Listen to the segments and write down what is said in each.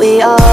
we are.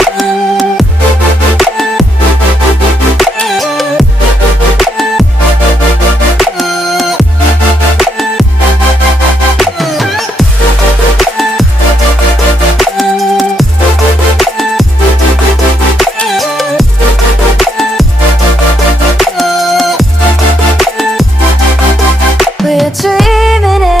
dreaming